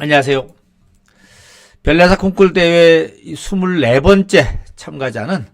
안녕하세요. 별나사 콩쿨 대회 24번째 참가자는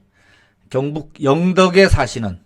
경북 영덕에 사시는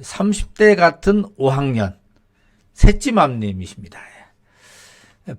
30대 같은 5학년 셋찌맘님이십니다.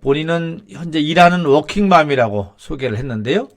본인은 현재 일하는 워킹맘이라고 소개를 했는데요.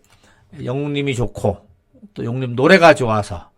영웅님이 좋고 또 영웅님 노래가 좋아서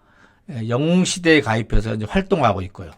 영웅시대에 가입해서 이제 활동하고 있고요.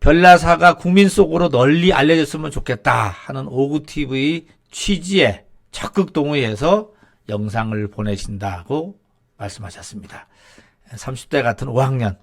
별나사가 국민 속으로 널리 알려졌으면 좋겠다 하는 오구TV 취지에 적극 동의해서 영상을 보내신다고 말씀하셨습니다. 30대 같은 5학년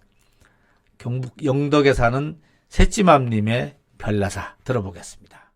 경북 영덕에 사는 셋찌맘님의 별나사 들어보겠습니다.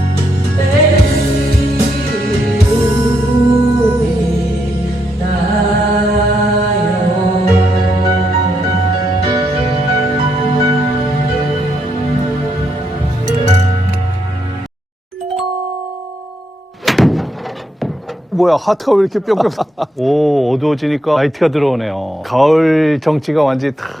뭐야 하트가 왜 이렇게 뿅뿅. 오 어두워지니까 라이트가 들어오네요. 가을 정치가 완전히 탁.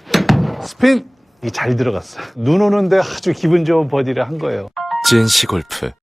스핀! 이잘 들어갔어요. 눈 오는데 아주 기분 좋은 버디를 한 거예요. GNC 골프